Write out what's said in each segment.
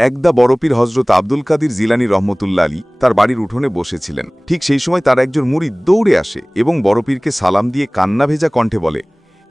একদা বড়পীর হজরত আব্দুল কাদির জিলানি রহমতুল্লা আলী তার বাড়ির উঠোনে বসেছিলেন। ঠিক সেই সময় তার একজন মুড়ি দৌড়ে আসে এবং বড়পীরকে সালাম দিয়ে কান্না ভেজা কণ্ঠে বলে,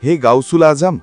হে গাউসুল আজম,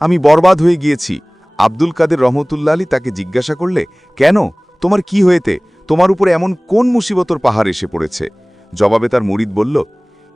আমি বরবাদ হয়ে গিয়েছি। আব্দুল কাদের রহমতুল্লা আলী তাকে জিজ্ঞাসা করলে, কেন? তোমার কি হয়েতে? তোমার উপরে এমন কোন মুসিবতর পাহাড় এসে পড়েছে? জবাবে তার মুরিদ বলল,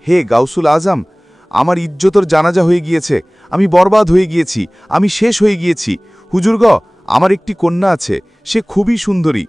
হে গাউসুল আজম, আমার ইজ্জতর জানাজা হয়ে গিয়েছে। আমি বরবাদ হয়ে গিয়েছি, আমি শেষ হয়ে গিয়েছি। হুজুরগ আমার একটি কন্যা আছে সে খুবই সুন্দরী।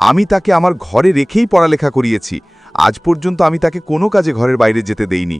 আমি তাকে আমার ঘরে রেখেই পড়ালেখা করিয়েছি। আজ পর্যন্ত আমি তাকে কোনো কাজে ঘরের বাইরে যেতে দেইনি।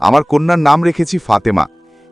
আমার কন্যার নাম রেখেছি ফাতেমা।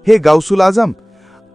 হে গাউসুল আজম,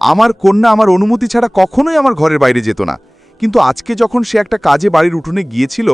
আমার কন্যা আমার অনুমতি ছাড়া কখনোই আমার ঘরের বাইরে যেত না। কিন্তু আজকে যখন সে একটা কাজে বাড়ির উঠোনে গিয়েছিল,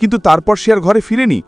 কিন্তু তারপর সে আর ঘরে ফিরেনি।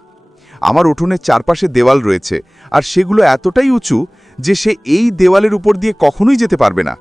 আমার উঠোনের চারপাশে দেওয়াল রয়েছে, আর সেগুলো এতটাই উঁচু যে সে এই দেওয়ালের উপর দিয়ে কখনোই যেতে পারবে না।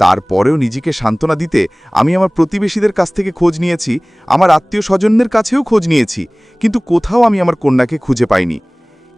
তারপরেও নিজেকে সান্ত্বনা দিতে আমি আমার প্রতিবেশীদের কাছ থেকে খোঁজ নিয়েছি, আমার আত্মীয় স্বজনদের কাছেও খোঁজ নিয়েছি, কিন্তু কোথাও আমি আমার কন্যাকে খুঁজে পাইনি।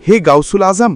হে গাউসুল আজম,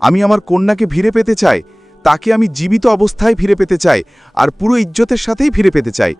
আমি আমার কন্যাকে ফিরে পেতে চাই, তাকে আমি জীবিত অবস্থায় ফিরে পেতে চাই আর পুরো ইজ্জতের সাথেই ফিরে পেতে চাই।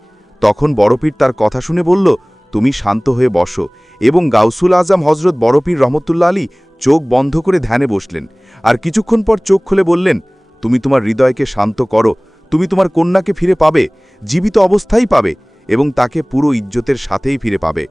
তখন বড়পীর তার কথা শুনে বলল, তুমি শান্ত হয়ে বসো। এবং গাউসুল আজম হজরত বড়পীর রহমতুল্লা আলী চোখ বন্ধ করে ধ্যানে বসলেন আর কিছুক্ষণ পর চোখ খুলে বললেন, তুমি তোমার হৃদয়কে শান্ত করো তুমি তোমার কন্যাকে ফিরে পাবে, জীবিত অবস্থায় পাবে এবং তাকে পুরো ইজ্জতের সাথেই ফিরে পাবে।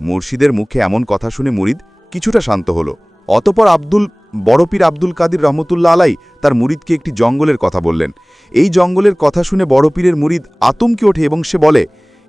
মুর্শিদের মুখে এমন কথা শুনে মুরিদ কিছুটা শান্ত হলো। অতপর আব্দুল বড়পীর আব্দুল কাদির রহমতুল্লা আলাই তার মুরিদকে একটি জঙ্গলের কথা বললেন। এই জঙ্গলের কথা শুনে বড়পীরের মুরিদ আতঙ্কে ওঠে এবং সে বলে,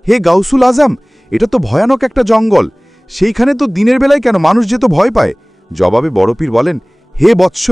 হে গাউসুল আজম, এটা তো ভয়ানক একটা জঙ্গল। সেইখানে তো দিনের বেলায় কেন মানুষ যেত ভয় পায়? জবাবে বড়পীর বলেন, হে বৎস,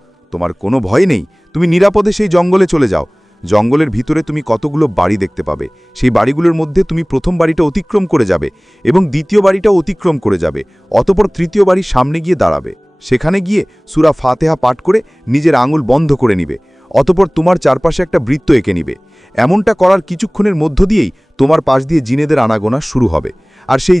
তোমার কোনো ভয় নেই। তুমি নিরাপদে সেই জঙ্গলে চলে যাও। জঙ্গলের ভিতরে তুমি কতগুলো বাড়ি দেখতে পাবে। সেই বাড়িগুলোর মধ্যে তুমি প্রথম বাড়িটা অতিক্রম করে যাবে এবং দ্বিতীয় বাড়িটাও অতিক্রম করে যাবে। অতপর তৃতীয় বাড়ির সামনে গিয়ে দাঁড়াবে। সেখানে গিয়ে সুরা ফাতেহা পাঠ করে নিজের আঙুল বন্ধ করে নিবে। অতপর তোমার চারপাশে একটা বৃত্ত এঁকে নিবে। এমনটা করার কিছুক্ষণের মধ্য দিয়েই তোমার পাশ দিয়ে জিনেদের আনাগোনা শুরু হবে। আর সেই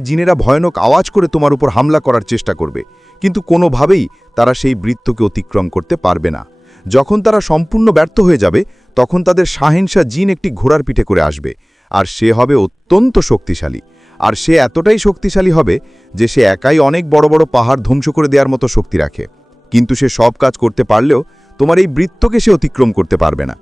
জিনেরা ভয়ানক আওয়াজ করে তোমার উপর হামলা করার চেষ্টা করবে। কিন্তু কোনোভাবেই তারা সেই বৃত্তকে অতিক্রম করতে পারবে না। যখন তারা সম্পূর্ণ ব্যর্থ হয়ে যাবে তখন তাদের শাহেনশা জিন একটি ঘোড়ার পিঠে করে আসবে, আর সে হবে অত্যন্ত শক্তিশালী। আর সে এতটাই শক্তিশালী হবে যে সে একাই অনেক বড় বড় পাহাড় ধ্বংস করে দেওয়ার মতো শক্তি রাখে। কিন্তু সে সব কাজ করতে পারলেও তোমার এই বৃত্তকে সে অতিক্রম করতে পারবে না।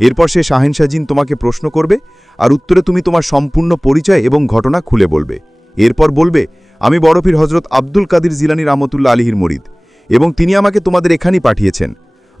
এরপর সে শাহেনশাহ জিন তোমাকে প্রশ্ন করবে, আর উত্তরে তুমি তোমার সম্পূর্ণ পরিচয় এবং ঘটনা খুলে বলবে। এরপর বলবে, আমি বড়পীর হজরত আব্দুল কাদির জিলানি রামতুল্লা আলিহির মরিদ, এবং তিনি আমাকে তোমাদের এখানেই পাঠিয়েছেন।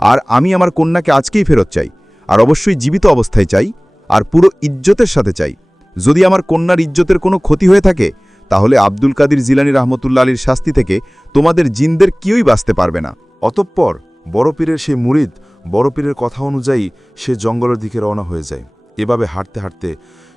আর আমি আমার কন্যাকে আজকেই ফেরত চাই। আর অবশ্যই জীবিত অবস্থায় চাই, আর পুরো ইজ্জতের সাথে চাই। যদি আমার কন্যার ইজ্জতের কোনো ক্ষতি হয়ে থাকে, তাহলে আব্দুল কাদির জিলানি রহমতুল্লা আলীর শাস্তি থেকে তোমাদের জিনদের কেউই বাঁচতে পারবে না। অতঃপর বড় পীরের সেই মুরিদ, বড় পীরের কথা অনুযায়ী সে জঙ্গলের দিকে রওনা হয়ে যায়। এভাবে হাঁটতে হাঁটতে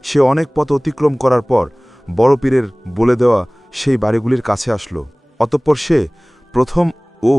সে অনেক পথ অতিক্রম করার পর বড় পীরের বলে দেওয়া সেই বাড়িগুলির কাছে আসলো। অতঃপর সে প্রথম ও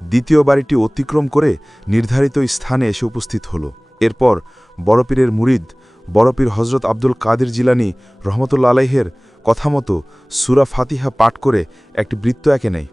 দ্বিতীয় বাড়িটি অতিক্রম করে নির্ধারিত স্থানে এসে উপস্থিত হলো। এরপর বড় পীরের মুরিদ বড় পীর হজরত আব্দুল কাদের জিলানি রহমতুল্লা আলাইহের কথা মতো সুরা ফাতিহা পাঠ করে একটি বৃত্ত একে নেয়।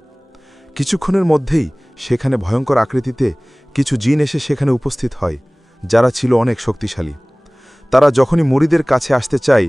কিছুক্ষণের মধ্যেই সেখানে ভয়ঙ্কর আকৃতিতে কিছু জিন এসে সেখানে উপস্থিত হয়, যারা ছিল অনেক শক্তিশালী। তারা যখনই মুরিদের কাছে আসতে চায়,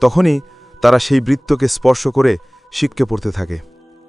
তখনই তারা সেই বৃত্তকে স্পর্শ করে শিক্ষে পড়তে থাকে।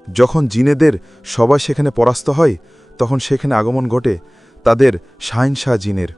যখন জিনেদের সবাই সেখানে পরাস্ত হয়, তখন সেখানে আগমন ঘটে তাদের শাহিনশাহ জিনের।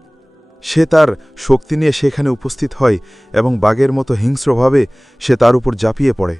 সে তার শক্তি নিয়ে সেখানে উপস্থিত হয় এবং বাঘের মতো হিংস্রভাবে সে তার উপর ঝাঁপিয়ে পড়ে।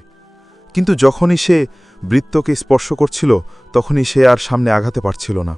কিন্তু যখনই সে বৃত্তকে স্পর্শ করছিল, তখনই সে আর সামনে আঘাতে পারছিল না।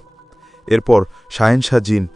এরপর শাহেনশাহ জিন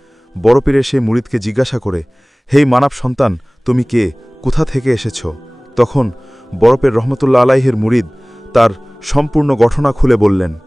বড়পীরের সেই মুরিদকে জিজ্ঞাসা করে হেই মানব সন্তান, তুমি কে? কোথা থেকে এসেছ? তখন বরফের রহমতুল্লা আলাইহের মুরিদ তার সম্পূর্ণ ঘটনা খুলে বললেন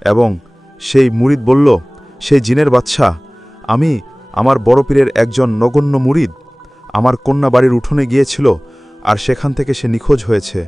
এবং সেই মুরিদ বলল সেই জিনের বাদশা আমি আমার বড়পীরের একজন নগণ্য মুরিদ আমার কন্যা বাড়ির উঠোনে গিয়েছিল আর সেখান থেকে সে নিখোঁজ হয়েছে।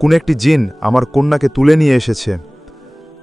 কোন একটি জিন আমার কন্যাকে তুলে নিয়ে এসেছে।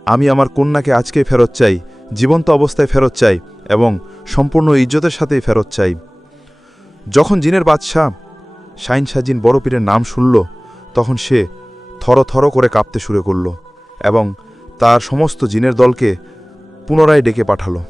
আমি আমার কন্যাকে আজকে ফেরত চাই, জীবন্ত অবস্থায় ফেরত চাই এবং সম্পূর্ণ ইজ্জতের সাথেই ফেরত চাই। যখন জিনের বাদশাহ শাইন সাজিন বড় পীরের নাম শুনল, তখন সে থর থর করে কাঁপতে শুরু করল এবং তার সমস্ত জিনের দলকে পুনরায় ডেকে পাঠালো।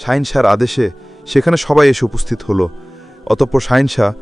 শাহিন শাহর আদেশে সেখানে সবাই এসে উপস্থিত হলো। অতঃপর শাহিন শাহ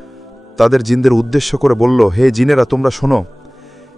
তাদের জিনদের উদ্দেশ্য করে বলল, হে জিনেরা, তোমরা শোনো।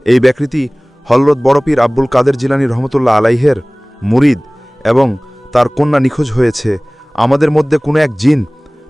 এই ব্যাকৃতি হলরত বড়পীর আব্বুল কাদের জিলানী রহমতুল্লাহ আলাইহের মুরিদ এবং তার কন্যা নিখোঁজ হয়েছে। আমাদের মধ্যে কোনো এক জিন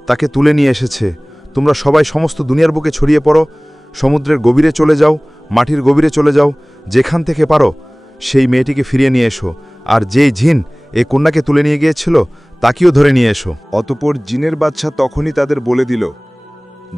তাকে তুলে নিয়ে এসেছে। তোমরা সবাই সমস্ত দুনিয়ার বুকে ছড়িয়ে পড়ো। সমুদ্রের গভীরে চলে যাও, মাটির গভীরে চলে যাও। যেখান থেকে পারো, সেই মেয়েটিকে ফিরিয়ে নিয়ে এসো। আর যেই জিন এই কন্যাকে তুলে নিয়ে গিয়েছিল তাকেও ধরে নিয়ে এসো। অতপর জিনের বাচ্চা তখনই তাদের বলে দিল,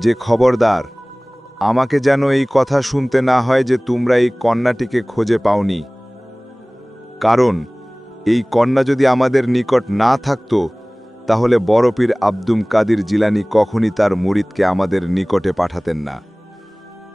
যে খবরদার, আমাকে যেন এই কথা শুনতে না হয় যে তোমরা এই কন্যাটিকে খোঁজে পাওনি। কারণ এই কন্যা যদি আমাদের নিকট না থাকত, তাহলে বরপীর আব্দুম কাদির জিলানি কখনই তার মুরিদকে আমাদের নিকটে পাঠাতেন না।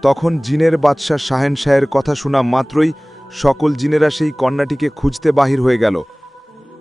তখন জিনের বাদশাহ শাহেন শাহের কথা শোনা মাত্রই সকল জিনেরা সেই কন্যাটিকে খুঁজতে বাহির হয়ে গেল।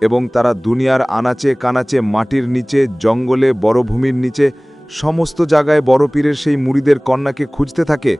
এবং তারা দুনিয়ার আনাচে কানাচে মাটির নিচে, জঙ্গলে বড়ভূমির নিচে, সমস্ত জায়গায় বড় পীরের সেই মুড়িদের কন্যাকে খুঁজতে থাকে।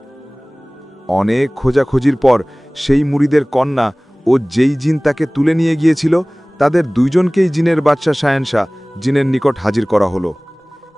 অনেক খোঁজাখুঁজির পর সেই মুড়িদের কন্যা ও যেই জিন তাকে তুলে নিয়ে গিয়েছিল, তাদের দুইজনকেই জিনের বাদশাহ শাহেনশাহ জিনের নিকট হাজির করা হলো।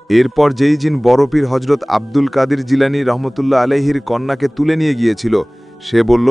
এরপর যেই জিন বড়পীর হজরত আব্দুল কাদির জিলানি রহমতুল্লাহ আলহির কন্যাকে তুলে নিয়ে গিয়েছিল, সে বলল,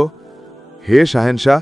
হে শাহেনশাহ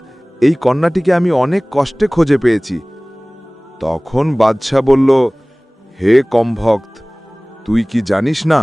এই কন্যাটিকে আমি অনেক কষ্টে খুঁজে পেয়েছি। তখন বাদশাহ বলল, হে কমভক্ত, তুই কি জানিস না,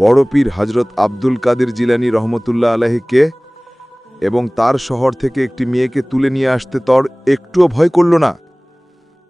বড় পীর হজরত আব্দুল কাদের জিলানি রহমতুল্লাহ আলাহিকে এবং তার শহর থেকে একটি মেয়েকে তুলে নিয়ে আসতে তর একটুও ভয় করল না?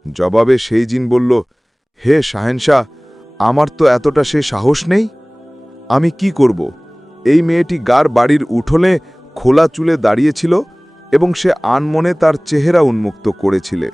জবাবে সেই জিন বলল, হে শাহেনশাহ আমার তো এতটা সে সাহস নেই। আমি কি করব? এই মেয়েটি গার বাড়ির উঠোনে খোলা চুলে দাঁড়িয়েছিল এবং সে আনমনে তার চেহারা উন্মুক্ত করেছিলে।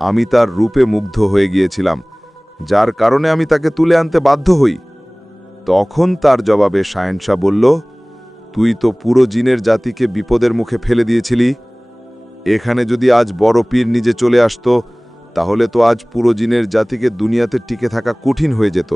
আমি তার রূপে মুগ্ধ হয়ে গিয়েছিলাম, যার কারণে আমি তাকে তুলে আনতে বাধ্য হই। তখন তার জবাবে সায়েন্সা বলল, তুই তো পুরো জিনের জাতিকে বিপদের মুখে ফেলে দিয়েছিলি। এখানে যদি আজ বড় পীর নিজে চলে আসতো, তাহলে তো আজ পুরো জিনের জাতিকে দুনিয়াতে টিকে থাকা কঠিন হয়ে যেত।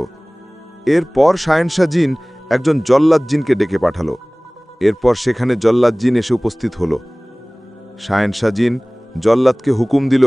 এরপর সায়েন্সা জিন একজন জল্লাদ জিনকে ডেকে পাঠালো। এরপর সেখানে জল্লাদ জিন এসে উপস্থিত হলো। সায়েন্সা জিন জল্লাদকে হুকুম দিল,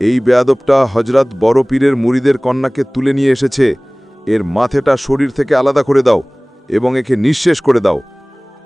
এই বেয়াদবটা হজরত বড় পীরের মুড়িদের কন্যাকে তুলে নিয়ে এসেছে, এর মাথেটা শরীর থেকে আলাদা করে দাও এবং একে নিঃশেষ করে দাও,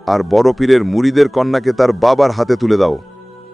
আর বড় পীরের মুড়িদের কন্যাকে তার বাবার হাতে তুলে দাও।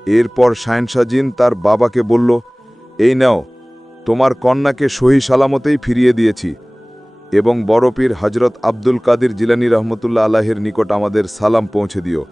এরপর সায়েন্সাজিন তার বাবাকে বলল, এই নাও, তোমার কন্যাকে সহি সালামতেই ফিরিয়ে দিয়েছি। এবং বড় পীর হজরত আব্দুল কাদির জিলানি রহমতুল্লাহ আলাহের নিকট আমাদের সালাম পৌঁছে দিও।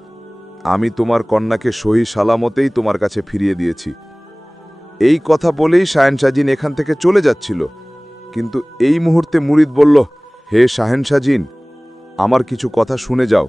আমি তোমার কন্যাকে সহি সালামতেই তোমার কাছে ফিরিয়ে দিয়েছি। এই কথা বলেই শাহেনশাজিন এখান থেকে চলে যাচ্ছিল। কিন্তু এই মুহূর্তে মুরিদ বলল, হে শাহেনশাজিন আমার কিছু কথা শুনে যাও।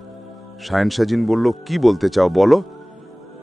শাহেনশাজিন বলল, কি বলতে চাও বলো?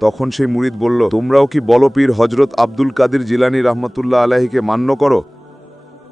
তখন সেই মুরিদ বলল, তোমরাও কি বলপীর হজরত আব্দুল কাদির জিলানি রহমতুল্লাহ আলাহিকে মান্য করো?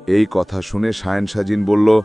এই কথা শুনে শাহেনশাজিন বলল,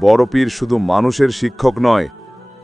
বড়পীর শুধু মানুষের শিক্ষক নয়,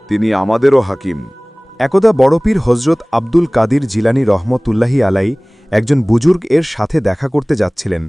তিনি আমাদেরও হাকিম। একদা বড়পীর হজরত আব্দুল কাদির জিলানি রহমতুল্লাহি আলাই একজন বুজুর্গ এর সাথে দেখা করতে যাচ্ছিলেন।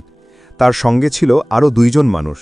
তার সঙ্গে ছিল আরও দুইজন মানুষ।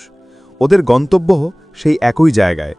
ওদের গন্তব্য সেই একই জায়গায়।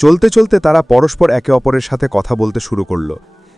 চলতে চলতে তারা পরস্পর একে অপরের সাথে কথা বলতে শুরু করল।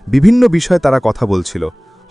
বিভিন্ন বিষয়ে তারা কথা বলছিল।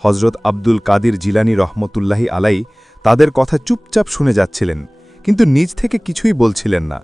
হজরত আব্দুল কাদির জিলানি রহমতুল্লাহি আলাই তাদের কথা চুপচাপ শুনে যাচ্ছিলেন, কিন্তু নিজ থেকে কিছুই বলছিলেন না।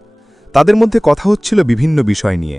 তাদের মধ্যে কথা হচ্ছিল বিভিন্ন বিষয় নিয়ে।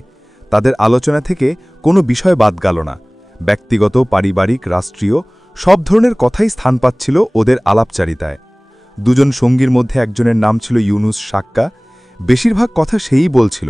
তাদের আলোচনা থেকে কোনো বিষয় বাদ গেল না। ব্যক্তিগত, পারিবারিক, রাষ্ট্রীয় সব ধরনের কথাই স্থান পাচ্ছিল ওদের আলাপচারিতায়। দুজন সঙ্গীর মধ্যে একজনের নাম ছিল ইউনুস সাক্কা। বেশিরভাগ কথা সেই বলছিল।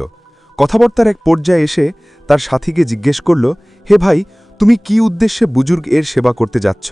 কথাবার্তার এক পর্যায়ে এসে তার সাথীকে জিজ্ঞেস করল, হে ভাই, তুমি কি উদ্দেশ্যে বুজুর্গ এর সেবা করতে যাচ্ছ?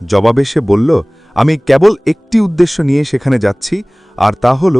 জবাবে সে বলল, আমি কেবল একটি উদ্দেশ্য নিয়ে সেখানে যাচ্ছি, আর তা হল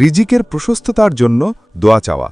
রিজিকের প্রশস্ততার জন্য দোয়া চাওয়া।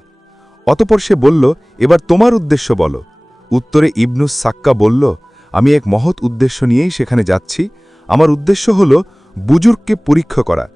অতপর সে বলল, এবার তোমার উদ্দেশ্য বলো। উত্তরে ইবনুস সাক্কা বলল, আমি এক মহৎ উদ্দেশ্য নিয়েই সেখানে যাচ্ছি। আমার উদ্দেশ্য হল বুজুর্গকে পরীক্ষা করা।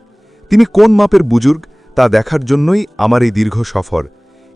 তিনি কোন মাপের বুজুর্গ তা দেখার জন্যই আমার এই দীর্ঘ সফর।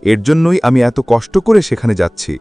এর জন্যই আমি এত কষ্ট করে সেখানে যাচ্ছি।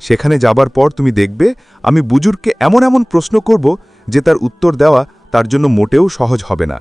সেখানে যাবার পর তুমি দেখবে আমি বুজুর্গকে এমন এমন প্রশ্ন করব যে তার উত্তর দেওয়া তার জন্য মোটেও সহজ হবে না।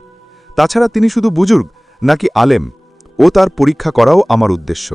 তাছাড়া তিনি শুধু বুজুর্গ নাকি আলেম। ও তার পরীক্ষা করাও আমার উদ্দেশ্য।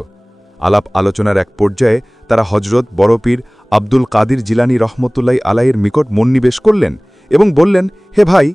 আলাপ আলোচনার এক পর্যায়ে তারা হজরত বড়পীর আব্দুল কাদির জিলানি রহমতুল্লাহ আলাইয়ের নিকট মন্নিবেশ করলেন এবং বললেন, হে ভাই,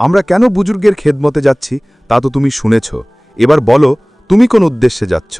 আমরা কেন বুজুর্গের খেদমতে যাচ্ছি তা তো তুমি শুনেছ। এবার বলো, তুমি কোন উদ্দেশ্যে যাচ্ছ?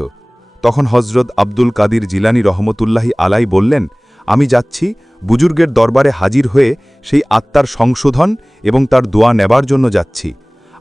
তখন হজরত আব্দুল কাদির জিলানি রহমতুল্লাহি আলাই বললেন, আমি যাচ্ছি বুজুর্গের দরবারে হাজির হয়ে সেই আত্মার সংশোধন এবং তার দোয়া নেবার জন্য যাচ্ছি।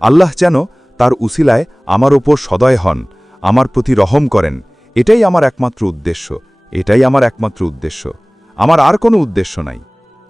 আল্লাহ যেন তার উসিলায় আমার ওপর সদয় হন, আমার প্রতি রহম করেন। এটাই আমার একমাত্র উদ্দেশ্য, এটাই আমার একমাত্র উদ্দেশ্য। আমার আর কোনো উদ্দেশ্য নাই।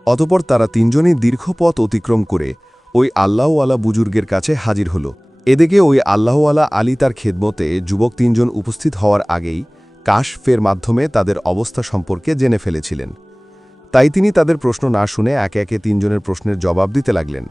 অতপর তারা তিনজনই দীর্ঘ পথ অতিক্রম করে ওই আল্লাহওয়ালা বুজুর্গের কাছে হাজির হল। এদিকে ওই আল্লাহওয়ালা আলী তার খেদমতে যুবক তিনজন উপস্থিত হওয়ার আগেই কাশফের মাধ্যমে তাদের অবস্থা সম্পর্কে জেনে ফেলেছিলেন। তাই তিনি তাদের প্রশ্ন না শুনে একে একে তিনজনের প্রশ্নের জবাব দিতে লাগলেন।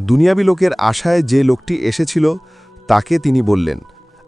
দুনিয়াবি লোকের আশায় যে লোকটি এসেছিল, তাকে তিনি বললেন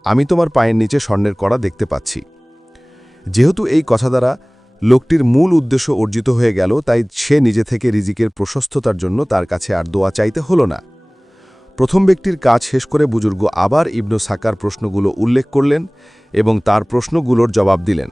আমি তোমার পায়ের নিচে স্বর্ণের কড়া দেখতে পাচ্ছি। যেহেতু এই কথা দ্বারা লোকটির মূল উদ্দেশ্য অর্জিত হয়ে গেল, তাই সে নিজে থেকে রিজিকের প্রশস্ততার জন্য তার কাছে আর দোয়া চাইতে হলো না। প্রথম ব্যক্তির কাজ শেষ করে বুজুর্গ আবার ইবনু সাকার প্রশ্নগুলো উল্লেখ করলেন এবং তার প্রশ্নগুলোর জবাব দিলেন।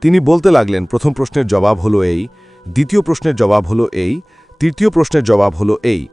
তিনি বলতে লাগলেন, প্রথম প্রশ্নের জবাব হলো এই, দ্বিতীয় প্রশ্নের জবাব হলো এই, তৃতীয় প্রশ্নের জবাব হলো এই।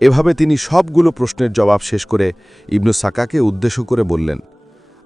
এভাবে তিনি সবগুলো প্রশ্নের জবাব শেষ করে ইবনু সাকাকে উদ্দেশ্য করে বললেন,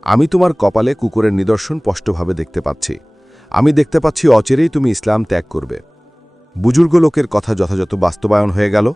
আমি তোমার কপালে কুকুরের নিদর্শন স্পষ্টভাবে দেখতে পাচ্ছি। আমি দেখতে পাচ্ছি অচেরেই তুমি ইসলাম ত্যাগ করবে। বুজুর্গ লোকের কথা যথাযথ বাস্তবায়ন হয়ে গেল।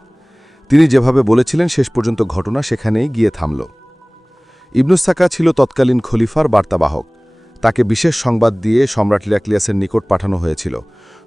তিনি যেভাবে বলেছিলেন, শেষ পর্যন্ত ঘটনা সেখানেই গিয়ে থামল। ইবনুসাকা ছিল তৎকালীন খলিফার বার্তাবাহক। তাকে বিশেষ সংবাদ দিয়ে সম্রাট লিরাক্লিয়াসের নিকট পাঠানো হয়েছিল।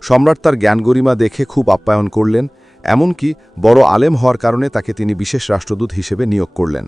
সম্রাট তার জ্ঞানগরিমা দেখে খুব আপ্যায়ন করলেন এমনকি বড় আলেম হওয়ার কারণে তাকে তিনি বিশেষ রাষ্ট্রদূত হিসেবে নিয়োগ করলেন।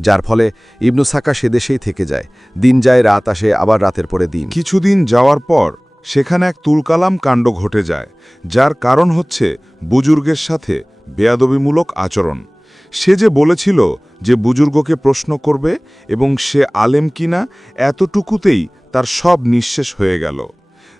যার ফলে ইবনু সাকা সে দেশেই থেকে যায়। দিন যায়, রাত আসে, আবার রাতের পরে দিন। কিছুদিন যাওয়ার পর সেখানে এক তুলকালাম কাণ্ড ঘটে যায়, যার কারণ হচ্ছে বুজুর্গের সাথে বেয়াদবিমূলক আচরণ। সে যে বলেছিল যে বুজুর্গকে প্রশ্ন করবে এবং সে আলেম কিনা, এতটুকুতেই তার সব নিঃশেষ হয়ে গেল।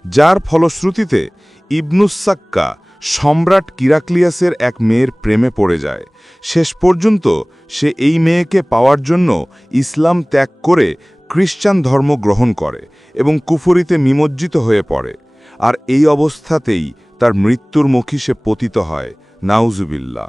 যার ফলশ্রুতিতে ইবনুসাক্কা সম্রাট কিরাক্লিয়াসের এক মেয়ের প্রেমে পড়ে যায়। শেষ পর্যন্ত সে এই মেয়েকে পাওয়ার জন্য ইসলাম ত্যাগ করে খ্রিস্টান ধর্ম গ্রহণ করে এবং কুফরিতে নিমজ্জিত হয়ে পড়ে। আর এই অবস্থাতেই তার মৃত্যুর মুখী সে পতিত হয় নাউজুবিল্লা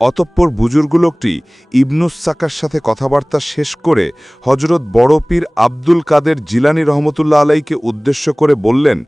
অতঃপর বুজুর্গ লোকটি ইবনুসাকার সাথে কথাবার্তা শেষ করে হজরত বড় পীর আব্দুল কাদের জিলানি রহমতুল্লাহ আলাইকে উদ্দেশ্য করে বললেন,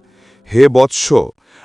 হে বৎস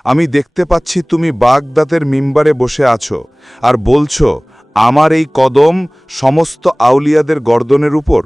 আমি দেখতে পাচ্ছি তুমি বাগদাদের মিম্বারে বসে আছো আর বলছো, আমার এই কদম সমস্ত আউলিয়াদের গর্দনের উপর।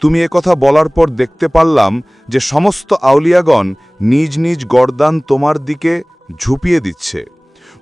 তুমি কথা বলার পর দেখতে পারলাম যে সমস্ত আউলিয়াগণ নিজ নিজ গর্দান তোমার দিকে ঝুঁপিয়ে দিচ্ছে।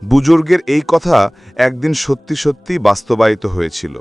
বুজুর্গের এই কথা একদিন সত্যি সত্যি বাস্তবায়িত হয়েছিল।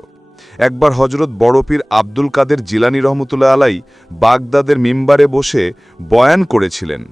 একবার হজরত বড়পীর আব্দুল কাদের জিলানি রহমতুল্লাহ আলাই বাগদাদের মিম্বারে বসে বয়ান করেছিলেন।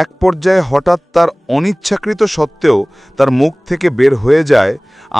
এক পর্যায়ে হঠাৎ তার অনিচ্ছাকৃত সত্ত্বেও তার মুখ থেকে বের হয়ে যায়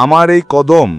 আমার এই কদম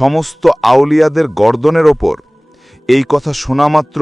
সমস্ত আউলিয়াদের গর্দনের ওপর। এই কথা শোনামাত্র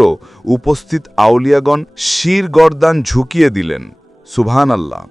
উপস্থিত আউলিয়াগণ শির গর্দান ঝুঁকিয়ে দিলেন। সুবহান আল্লাহ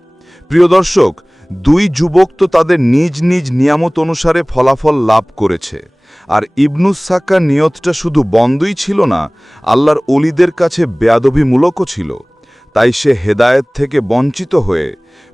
প্রিয় দর্শক, দুই যুবক তো তাদের নিজ নিজ নিয়ামত অনুসারে ফলাফল লাভ করেছে। আর ইবনুস সাক্কার নিয়তটা শুধু বন্ধই ছিল না, আল্লাহর অলিদের কাছে বেয়াদবিমূলকও ছিল। তাই সে হেদায়েত থেকে বঞ্চিত হয়ে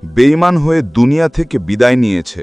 বেইমান হয়ে দুনিয়া থেকে বিদায় নিয়েছে।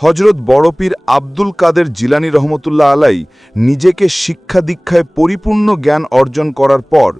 হজরত বড়পীর আব্দুল কাদের জিলানি রহমতুল্লাহ আলাই নিজেকে শিক্ষা দীক্ষায় পরিপূর্ণ জ্ঞান অর্জন করার পর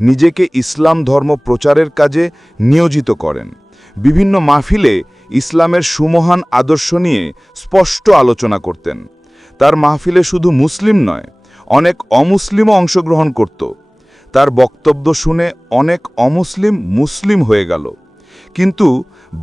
নিজেকে ইসলাম ধর্ম প্রচারের কাজে নিয়োজিত করেন। বিভিন্ন মাহফিলে ইসলামের সুমহান আদর্শ নিয়ে স্পষ্ট আলোচনা করতেন। তার মাহফিলে শুধু মুসলিম নয়, অনেক অমুসলিমও অংশগ্রহণ করত। তার বক্তব্য শুনে অনেক অমুসলিম মুসলিম হয়ে গেল। কিন্তু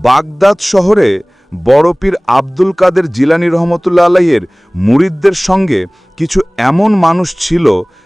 বাগদাদ শহরে বড়পীর আব্দুল কাদের জিলানি রহমতুল্লা আলাইয়ের মুরিদদের সঙ্গে কিছু এমন মানুষ ছিল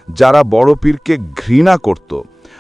যারা বড়পীরকে ঘৃণা করত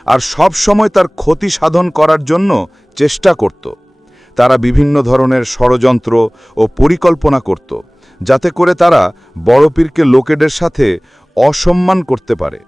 আর সব সময় তার ক্ষতি সাধন করার জন্য চেষ্টা করত। তারা বিভিন্ন ধরনের ষড়যন্ত্র ও পরিকল্পনা করত, যাতে করে তারা বড়পীরকে লোকেদের সাথে অসম্মান করতে পারে।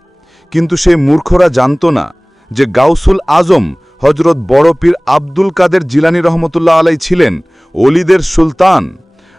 কিন্তু সেই মূর্খরা জানত না যে গাউসুল আজম হজরত বড়পীর আব্দুল কাদের জিলানি রহমতুল্লাহ আলাই ছিলেন অলিদের সুলতান,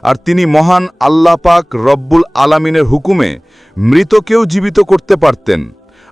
আর তিনি মহান আল্লাহ পাক রব্বুল আলামিনের হুকুমে মৃতকেও জীবিত করতে পারতেন,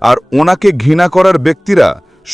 আর ওনাকে ঘৃণা করার ব্যক্তিরা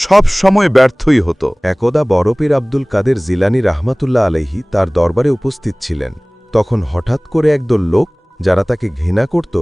সব সময় ব্যর্থই হতো। একদা বরপীর আব্দুল কাদের জিলানি রাহমাতুল্লাহ আলাইহি তার দরবারে উপস্থিত ছিলেন। তখন হঠাৎ করে একদল লোক, যারা তাকে ঘৃণা করত,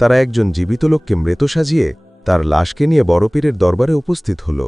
তারা একজন জীবিত লোককে মৃত সাজিয়ে তার লাশকে নিয়ে বড়পীরের দরবারে উপস্থিত হল।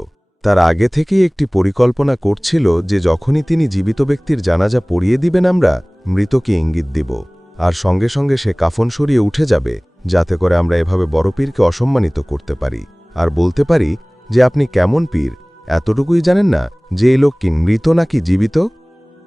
তার আগে থেকেই একটি পরিকল্পনা করছিল যে যখনই তিনি জীবিত ব্যক্তির জানাজা পড়িয়ে দিবেন আমরা মৃতকে ইঙ্গিত দিব। আর সঙ্গে সঙ্গে সে কাফন সরিয়ে উঠে যাবে, যাতে করে আমরা এভাবে বড় পীরকে অসম্মানিত করতে পারি। আর বলতে পারি যে আপনি কেমন পীর, এতটুকুই জানেন না যে এই লোক কি মৃত নাকি জীবিত?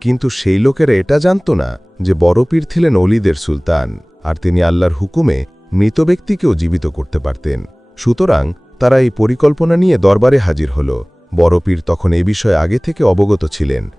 কিন্তু সেই লোকেরা এটা জানত না যে বড় পীর ছিলেন অলিদের সুলতান, আর তিনি আল্লাহর হুকুমে মৃত ব্যক্তিকেও জীবিত করতে পারতেন। সুতরাং তারা এই পরিকল্পনা নিয়ে দরবারে হাজির হল। বড় পীর তখন এ বিষয়ে আগে থেকে অবগত ছিলেন।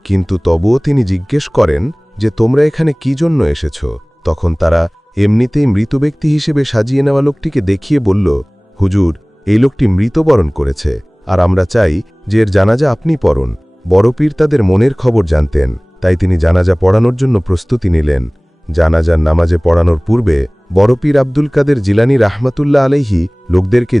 কিন্তু তবুও তিনি জিজ্ঞেস করেন যে, তোমরা এখানে কি জন্য এসেছ? তখন তারা এমনিতেই মৃত ব্যক্তি হিসেবে সাজিয়ে নেওয়া লোকটিকে দেখিয়ে বলল, হুজুর, এই লোকটি মৃতবরণ করেছে, আর আমরা চাই যে এর জানাজা আপনি পড়ুন। বড় পীর তাদের মনের খবর জানতেন, তাই তিনি জানাজা পড়ানোর জন্য প্রস্তুতি নিলেন। জানাজার নামাজে পড়ানোর পূর্বে বড়পীর আব্দুল কাদের জিলানি রাহমাতুল্লাহ আলাইহি লোকদেরকে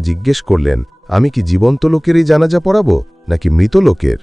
জিজ্ঞেস করলেন, আমি কি জীবন্ত লোকেরই জানাজা পড়াবো নাকি মৃত লোকের?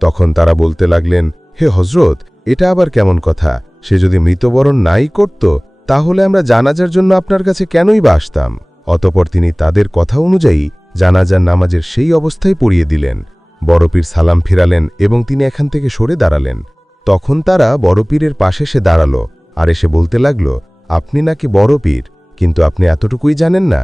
তখন তারা বলতে লাগলেন, হে হজরত এটা আবার কেমন কথা? সে যদি মৃতবরণ নাই করত, তাহলে আমরা জানাজার জন্য আপনার কাছে কেনই বা আসতাম? অতপর তিনি তাদের কথা অনুযায়ী জানাজার নামাজের সেই অবস্থায় পড়িয়ে দিলেন। বড়পীর সালাম ফিরালেন এবং তিনি এখান থেকে সরে দাঁড়ালেন। তখন তারা বড়পীরের পাশে সে দাঁড়াল। আর এসে বলতে লাগল, আপনি নাকি বড় পীর, কিন্তু আপনি এতটুকুই জানেন না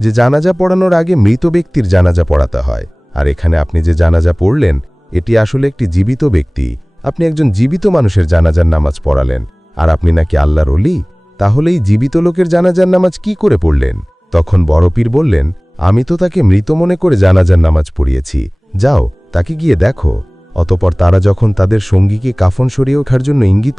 যে জানাজা পড়ানোর আগে মৃত ব্যক্তির জানাজা পড়াতে হয়। আর এখানে আপনি যে জানাজা পড়লেন, এটি আসলে একটি জীবিত ব্যক্তি। আপনি একজন জীবিত মানুষের জানাজার নামাজ পড়ালেন। আর আপনি নাকি আল্লাহর অলি তাহলে এই জীবিত লোকের জানাজার নামাজ কি করে পড়লেন? তখন বড় পীর বললেন, আমি তো তাকে মৃত মনে করে জানাজার নামাজ পড়িয়েছি। যাও, তাকে গিয়ে দেখো। অতপর তারা যখন তাদের সঙ্গীকে কাফন সরিয়ে ওঠার জন্য ইঙ্গিত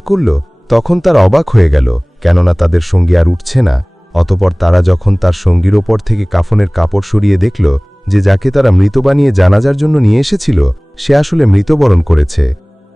করল তখন তার অবাক হয়ে গেল, কেননা তাদের সঙ্গী আর উঠছে না। অতপর তারা যখন তার সঙ্গীর ওপর থেকে কাফনের কাপড় সরিয়ে দেখল যে যাকে তারা মৃত বানিয়ে জানাজার জন্য নিয়ে এসেছিল, সে আসলে মৃতবরণ করেছে।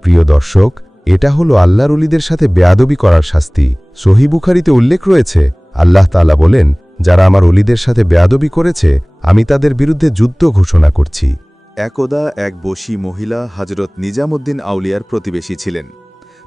প্রিয় দর্শক, এটা হলো আল্লাহর অলিদের সাথে বেয়াদবি করার শাস্তি। সহি বুখারিতে উল্লেখ রয়েছে, আল্লাহ তাআলা বলেন, যারা আমার অলিদের সাথে বেয়াদবি করেছে, আমি তাদের বিরুদ্ধে যুদ্ধ ঘোষণা করছি। একদা এক বসী মহিলা হজরত নিজামুদ্দিন আউলিয়ার প্রতিবেশী ছিলেন।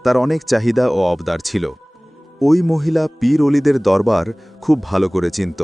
তার অনেক চাহিদা ও অবদার ছিল। ওই মহিলা পীর অলিদের দরবার খুব ভালো করে চিনত।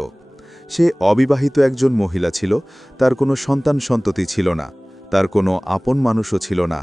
সে অবিবাহিত একজন মহিলা ছিল, তার কোনো সন্তান সন্ততি ছিল না, তার কোনো আপন মানুষও ছিল না।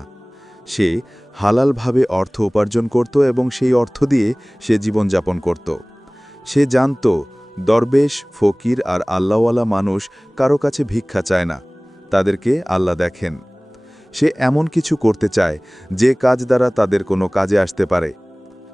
সে হালালভাবে অর্থ উপার্জন করত এবং সেই অর্থ দিয়ে সে জীবনযাপন করত। সে জানত, দরবেশ, ফকির আর আল্লাহওয়ালা মানুষ কারও কাছে ভিক্ষা চায় না, তাদেরকে আল্লাহ দেখেন। সে এমন কিছু করতে চায় যে কাজ দ্বারা তাদের কোনো কাজে আসতে পারে,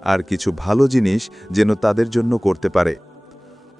আর কিছু ভালো জিনিস যেন তাদের জন্য করতে পারে।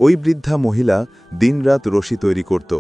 ওই বৃদ্ধা মহিলা দিনরাত রশি তৈরি করত,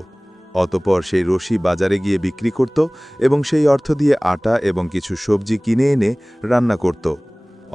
অতপর সেই রশি বাজারে গিয়ে বিক্রি করত এবং সেই অর্থ দিয়ে আটা এবং কিছু সবজি কিনে এনে রান্না করত।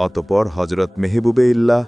অতপর হজরত মেহবুবে ইল্লাহ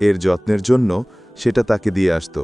এর যত্নের জন্য সেটা তাকে দিয়ে আসত।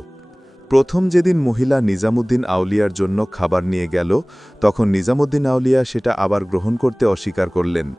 প্রথম যেদিন মহিলা নিজামুদ্দিন আউলিয়ার জন্য খাবার নিয়ে গেল, তখন নিজামুদ্দিন আউলিয়া সেটা আবার গ্রহণ করতে অস্বীকার করলেন।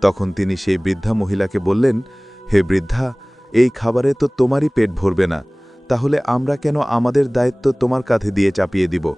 তখন তিনি সেই বৃদ্ধা মহিলাকে বললেন, হে বৃদ্ধা, এই খাবারে তো তোমারই পেট ভরবে না, তাহলে আমরা কেন আমাদের দায়িত্ব তোমার কাঁধে দিয়ে চাপিয়ে দিব?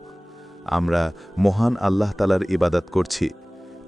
আমরা মহান আল্লাহ তালার ইবাদত করছি।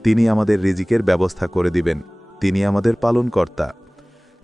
তিনি আমাদের রিজিকের ব্যবস্থা করে দিবেন। তিনি আমাদের পালনকর্তা।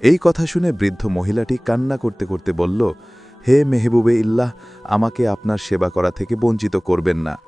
এই কথা শুনে বৃদ্ধ মহিলাটি কান্না করতে করতে বলল হে মেহবুবে ইল্লাহ, আমাকে আপনার সেবা করা থেকে বঞ্চিত করবেন না।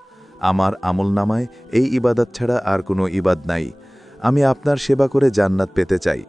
আমার আমলনামায় এই ইবাদত ছাড়া আর কোনো ইবাদ নাই। আমি আপনার সেবা করে জান্নাত পেতে চাই।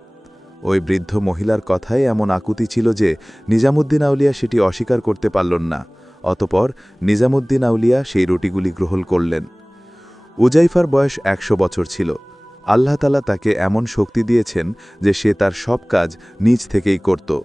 ওই বৃদ্ধ মহিলার কথায় এমন আকুতি ছিল যে নিজামুদ্দিন আউলিয়া সেটি অস্বীকার করতে পারল না। অতপর নিজামুদ্দিন আউলিয়া সেই রুটিগুলি গ্রহণ করলেন। উজাইফার বয়স একশো বছর ছিল। আল্লাহতালা তাকে এমন শক্তি দিয়েছেন যে সে তার সব কাজ নিজ থেকেই করত।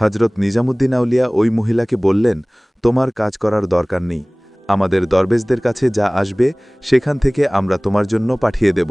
হজরত নিজামুদ্দিন আউলিয়া ওই মহিলাকে বললেন, তোমার কাজ করার দরকার নেই। আমাদের দরবেশদের কাছে যা আসবে, সেখান থেকে আমরা তোমার জন্য পাঠিয়ে দেব।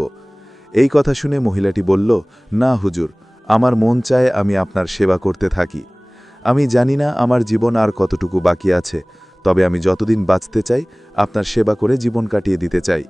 এই কথা শুনে মহিলাটি বলল, না হুজুর, আমার মন চায় আমি আপনার সেবা করতে থাকি। আমি জানি না আমার জীবন আর কতটুকু বাকি আছে, তবে আমি যতদিন বাঁচতে চাই, আপনার সেবা করে জীবন কাটিয়ে দিতে চাই।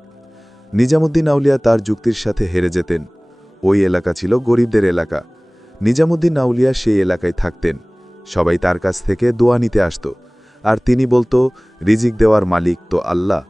নিজামুদ্দিন আউলিয়া তার যুক্তির সাথে হেরে যেতেন। ওই এলাকা ছিল গরিবদের এলাকা। নিজামুদ্দিন আউলিয়া সেই এলাকায় থাকতেন। সবাই তার কাছ থেকে দোয়া নিতে আসত। আর তিনি বলতো, রিজিক দেওয়ার মালিক তো আল্লাহ।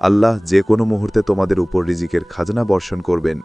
আল্লাহ যে কোনো মুহূর্তে তোমাদের উপর রিজিকের খাজনা বর্ষণ করবেন।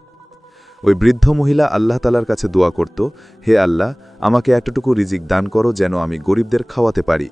ওই বৃদ্ধ মহিলা আল্লাহ তালার কাছে দোয়া করত, হে আল্লাহ, আমাকে এতটুকু রিজিক দান করো যেন আমি গরিবদের খাওয়াতে পারি।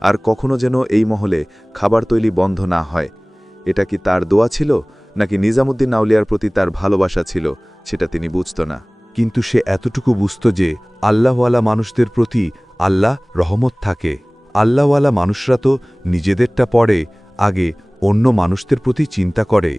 আর কখনো যেন এই মহলে খাবার তৈরি বন্ধ না হয়। এটা কি তার দোয়া ছিল, নাকি নিজামুদ্দিন আউলিয়ার প্রতি তার ভালোবাসা ছিল, সেটা তিনি বুঝত না। কিন্তু সে এতটুকু বুঝত যে আল্লাহওয়ালা মানুষদের প্রতি আল্লাহ রহমত থাকে। আল্লাহওয়ালা মানুষরা তো নিজেদেরটা পড়ে, আগে অন্য মানুষদের প্রতি চিন্তা করে।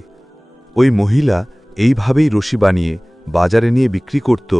ওই মহিলা এইভাবেই রশি বানিয়ে বাজারে নিয়ে বিক্রি করত।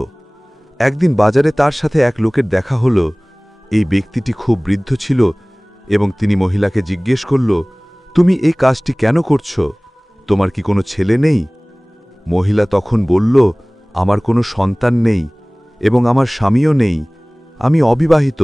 একদিন বাজারে তার সাথে এক লোকের দেখা হলো। এই ব্যক্তিটি খুব বৃদ্ধ ছিল এবং তিনি মহিলাকে জিজ্ঞেস করল, তুমি এই কাজটি কেন করছ? তোমার কি কোনো ছেলে নেই? মহিলা তখন বলল আমার কোনো সন্তান নেই এবং আমার স্বামীও নেই, আমি অবিবাহিত,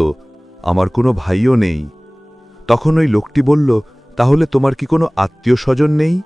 আমার কোনো ভাইও নেই। তখন ওই লোকটি বলল, তাহলে তোমার কি কোনো আত্মীয় স্বজন নেই?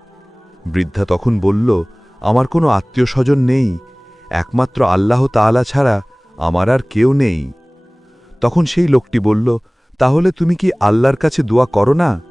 বৃদ্ধা তখন বলল, আমার কোনো আত্মীয় স্বজন নেই, একমাত্র আল্লাহ তাআলা ছাড়া আমার আর কেউ নেই। তখন সেই লোকটি বলল, তাহলে তুমি কি আল্লাহর কাছে দোয়া করো না?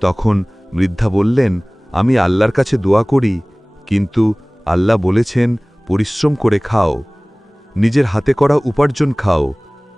তখন বৃদ্ধা বললেন, আমি আল্লাহর কাছে দোয়া করি, কিন্তু আল্লাহ বলেছেন পরিশ্রম করে খাও। নিজের হাতে করা উপার্জন খাও।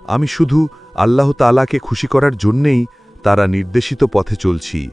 আমি শুধু আল্লাহ তালাকে খুশি করার জন্যেই তারা নির্দেশিত পথে চলছি।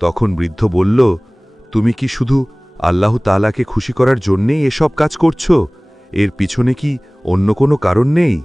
তখন বৃদ্ধ বলল, তুমি কি শুধু আল্লাহ তালাকে খুশি করার জন্যেই এসব কাজ করছ? এর পিছনে কি অন্য কোনো কারণ নেই?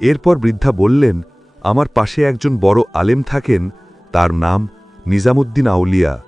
এরপর বৃদ্ধা বললেন, আমার পাশে একজন বড় আলেম থাকেন, তার নাম নিজামুদ্দিন আউলিয়া।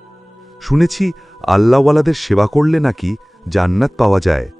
শুনেছি আল্লাহওয়ালাদের সেবা করলে নাকি জান্নাত পাওয়া যায়।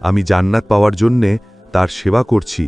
আমি জান্নাত পাওয়ার জন্যে তার সেবা করছি।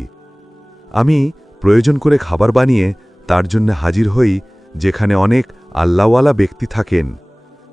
আমি প্রয়োজন করে খাবার বানিয়ে তার জন্য হাজির হই যেখানে অনেক আল্লাহওয়ালা ব্যক্তি থাকেন।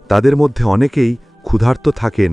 তাদের মধ্যে অনেকেই ক্ষুধার্ত থাকেন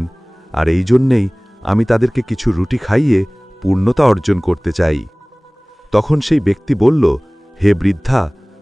আর এই জন্যেই আমি তাদেরকে কিছু রুটি খাইয়ে পূর্ণতা অর্জন করতে চাই। তখন সেই ব্যক্তি বলল, হে বৃদ্ধা,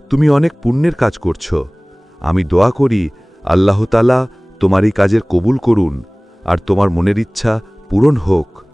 তুমি অনেক পুণ্যের কাজ করছ। আমি দোয়া করি আল্লাহতালা তোমার এই কাজের কবুল করুন আর তোমার মনের ইচ্ছা পূরণ হোক।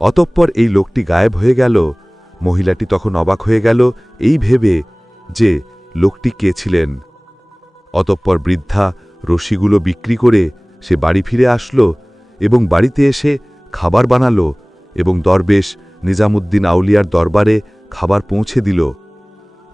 অতঃপর এই লোকটি গায়েব হয়ে গেল, মহিলাটি তখন অবাক হয়ে গেল এই ভেবে যে লোকটি কে ছিলেন। অতঃপর বৃদ্ধা রশিগুলো বিক্রি করে সে বাড়ি ফিরে আসলো এবং বাড়িতে এসে খাবার বানালো এবং দরবেশ নিজামুদ্দিন আউলিয়ার দরবারে খাবার পৌঁছে দিল।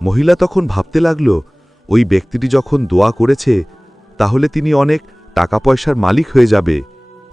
মহিলা তখন ভাবতে লাগল, ওই ব্যক্তিটি যখন দোয়া করেছে, তাহলে তিনি অনেক টাকা পয়সার মালিক হয়ে যাবে।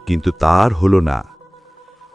কিন্তু তার হল না।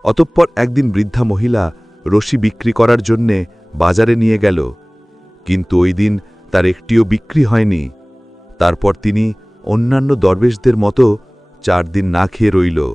অতঃপর একদিন বৃদ্ধা মহিলা রশি বিক্রি করার জন্যে বাজারে নিয়ে গেল। কিন্তু ওই দিন তার একটিও বিক্রি হয়নি। তারপর তিনি অন্যান্য দরবেশদের মতো চার দিন না খেয়ে রইল।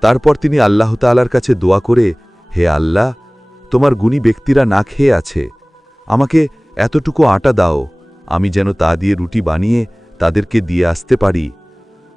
তারপর তিনি আল্লাহ তালার কাছে দোয়া করে, হে আল্লাহ, তোমার গুণী ব্যক্তিরা না খেয়ে আছে। আমাকে এতটুকু আটা দাও। আমি যেন তা দিয়ে রুটি বানিয়ে তাদেরকে দিয়ে আসতে পারি।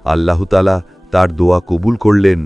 আল্লাহতালা তার দোয়া কবুল করলেন।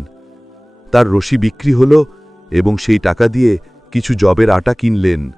তার রশি বিক্রি হল এবং সেই টাকা দিয়ে কিছু জবের আটা কিনলেন।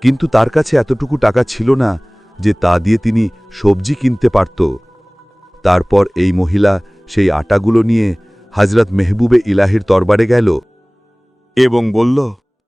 কিন্তু তার কাছে এতটুকু টাকা ছিল না যে তা দিয়ে তিনি সবজি কিনতে পারত। তারপর এই মহিলা সেই আটাগুলো নিয়ে হজরত মেহবুবে ইলাহির তরবারে গেল এবং বলল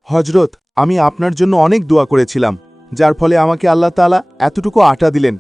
হজরত আমি আপনার জন্য অনেক দোয়া করেছিলাম, যার ফলে আমাকে আল্লাহ তাআলা এতটুকু আটা দিলেন।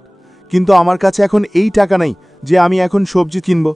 কিন্তু আমার কাছে এখন এই টাকা নাই যে আমি এখন সবজি কিনব।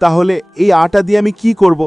তাহলে এই আটা দিয়ে আমি কি করব?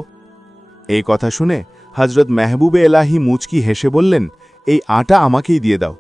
এই কথা শুনে হজরত মেহবুবে এলাহি মুচকি হেসে বললেন, এই আটা আমাকেই দিয়ে দাও।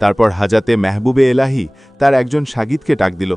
তারপর হাজাতে মেহবুবে এলাহি তার একজন সাগিদকে ডাক দিল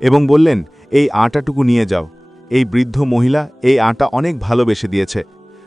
এবং বললেন, এই আটাটুকু নিয়ে যাও। এই বৃদ্ধ মহিলা এই আটা অনেক ভালোবেসে দিয়েছে।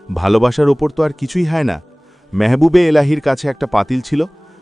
ভালোবাসার ওপর তো আর কিছুই হয় না। মেহবুবে এলাহির কাছে একটা পাতিল ছিল।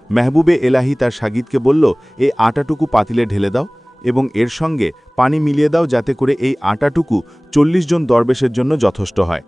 মেহবুবে এলাহি তার সাগিদকে বলল, এই আটাটুকু পাতিলে ঢেলে দাও। এবং এর সঙ্গে পানি মিলিয়ে দাও যাতে করে এই আটাটুকু চল্লিশ জন দরবেশের জন্য যথেষ্ট হয়।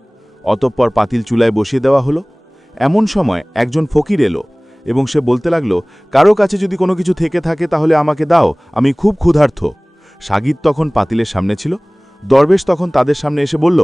অতঃপর পাতিল চুলায় বসিয়ে দেওয়া হলো। এমন সময় একজন ফকির এলো এবং সে বলতে লাগল, কারও কাছে যদি কোনো কিছু থেকে থাকে তাহলে আমাকে দাও, আমি খুব ক্ষুধার্থ সাগিদ তখন পাতিলের সামনে ছিল। দরবেশ তখন তাদের সামনে এসে বলল,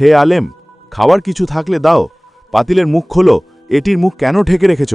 হে আলেম, খাওয়ার কিছু থাকলে দাও। পাতিলের মুখ খোলো, এটির মুখ কেন ঢেকে রেখেছ?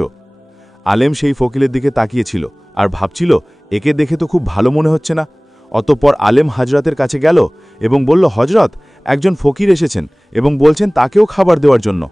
আলেম সেই ফকিলের দিকে তাকিয়েছিল আর ভাবছিল একে দেখে তো খুব ভালো মনে হচ্ছে না। অতঃপর আলেম হাজরাতের কাছে গেল এবং বলল হজরত একজন ফকির এসেছেন এবং বলছেন তাকেও খাবার দেওয়ার জন্য।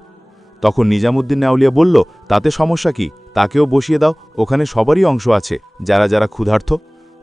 তখন নিজামুদ্দিন নাউলিয়া বলল, তাতে সমস্যা কি? তাকেও বসিয়ে দাও, ওখানে সবারই অংশ আছে, যারা যারা ক্ষুধার্থ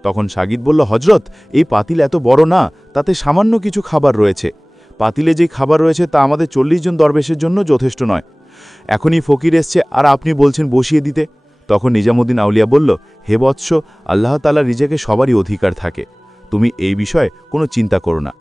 তখন সাগিদ বলল হজরত এই পাতিল এত বড় না, তাতে সামান্য কিছু খাবার রয়েছে। পাতিলে যে খাবার রয়েছে তা আমাদের চল্লিশ জন দরবেশের জন্য যথেষ্ট নয়। এখনই ফকির এসছে, আর আপনি বলছেন বসিয়ে দিতে। তখন নিজামুদ্দিন আউলিয়া বলল, হে বৎস, আল্লাহ তালা রিজেকে সবারই অধিকার থাকে। তুমি এই বিষয়ে কোনো চিন্তা করো না।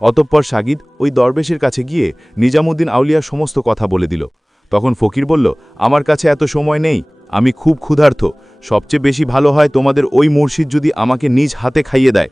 অতঃপর সাগিদ ওই দরবেশের কাছে গিয়ে নিজামুদ্দিন আউলিয়ার সমস্ত কথা বলে দিল। তখন ফকির বলল, আমার কাছে এত সময় নেই, আমি খুব ক্ষুধার্থ সবচেয়ে বেশি ভালো হয় তোমাদের ওই মুর্শিদ যদি আমাকে নিজ হাতে খাইয়ে দেয়।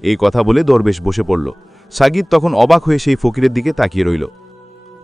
এই কথা বলে দরবেশ বসে পড়ল। সাগিদ তখন অবাক হয়ে সেই ফকিরের দিকে তাকিয়ে রইল।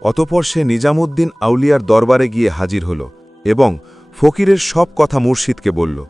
অতপর সে নিজামুদ্দিন আউলিয়ার দরবারে গিয়ে হাজির হল এবং ফকিরের সব কথা মুর্শিদকে বলল।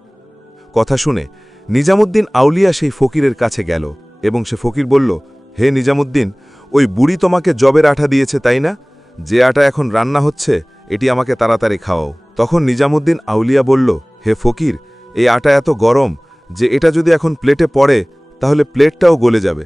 কথা শুনে নিজামুদ্দিন আউলিয়া সেই ফকিরের কাছে গেল এবং সে ফকির বলল, হে নিজামুদ্দিন, ওই বুড়ি তোমাকে জবের আঠা দিয়েছে, তাই না? যে আটা এখন রান্না হচ্ছে, এটি আমাকে তাড়াতাড়ি খাওয়াও। তখন নিজামুদ্দিন আউলিয়া বলল, হে ফকির, এই আটা এত গরম যে এটা যদি এখন প্লেটে পড়ে, তাহলে প্লেটটাও গলে যাবে।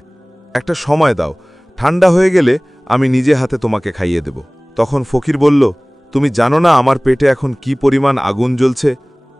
একটা সময় দাও, ঠান্ডা হয়ে গেলে আমি নিজে হাতে তোমাকে খাইয়ে দেব। তখন ফকির বলল তুমি জানো না আমার পেটে এখন কি পরিমাণ আগুন জ্বলছে?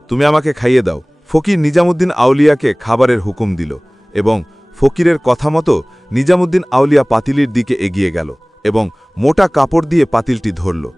তুমি আমাকে খাইয়ে দাও। ফকির নিজামুদ্দিন আউলিয়াকে খাবারের হুকুম দিল এবং ফকিরের কথা মতো নিজামুদ্দিন আউলিয়া পাতিলির দিকে এগিয়ে গেল এবং মোটা কাপড় দিয়ে পাতিলটি ধরল।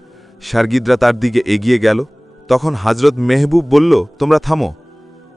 সার্গিদরা তার দিকে এগিয়ে গেল। তখন হাজরত মেহবুব বলল, তোমরা থামো।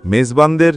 মেজবানদের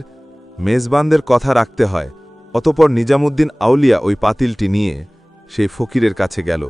মেজবানদের কথা রাখতে হয়। অতপর নিজামুদ্দিন আউলিয়া ওই পাতিলটি নিয়ে সেই ফকিরের কাছে গেল।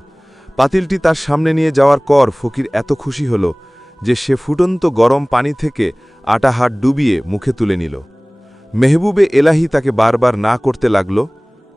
পাতিলটি তার সামনে নিয়ে যাওয়ার পর ফকির এত খুশি হল যে সে ফুটন্ত গরম পানি থেকে আটা হাত ডুবিয়ে মুখে তুলে নিল। মেহবুবে এলাহি তাকে বারবার না করতে লাগল,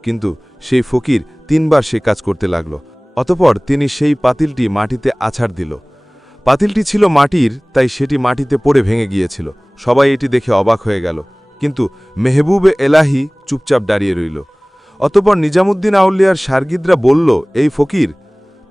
কিন্তু সেই ফকির তিনবার সে কাজ করতে লাগল। অতপর তিনি সেই পাতিলটি মাটিতে আছাড় দিল। পাতিলটি ছিল মাটির, তাই সেটি মাটিতে পড়ে ভেঙে গিয়েছিল। সবাই এটি দেখে অবাক হয়ে গেল, কিন্তু মেহবুবে এলাহি চুপচাপ দাঁড়িয়ে রইল। অতপর নিজামুদ্দিন আউলিয়ার সার্গিদরা বলল, এই ফকির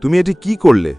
তুমি এটি কি করলে?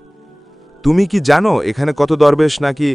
তুমি কি জানো এখানে কত দরবেশ নাকি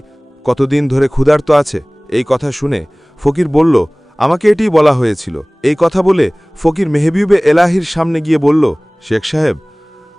কতদিন ধরে ক্ষুধার্ত আছে? এই কথা শুনে ফকির বলল, আমাকে এটি বলা হয়েছিল। এই কথা বলে ফকির মেহবিবে এলাহির সামনে গিয়ে বলল, শেখ সাহেব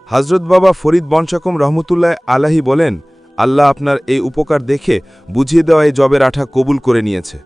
হজরত বাবা ফরিদ বনশাকম রহমতুল্লাহ আলাহি বলেন, আল্লাহ আপনার এই উপকার দেখে বুঝিয়ে দেওয়া এই জবের আঠা কবুল করে নিয়েছে।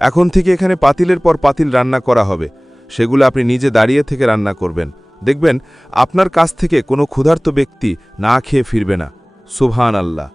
এখন থেকে এখানে পাতিলের পর পাতিল রান্না করা হবে। সেগুলো আপনি নিজে দাঁড়িয়ে থেকে রান্না করবেন। দেখবেন আপনার কাছ থেকে কোনো ক্ষুধার্ত ব্যক্তি না খেয়ে ফিরবে না। সুবহান আল্লাহ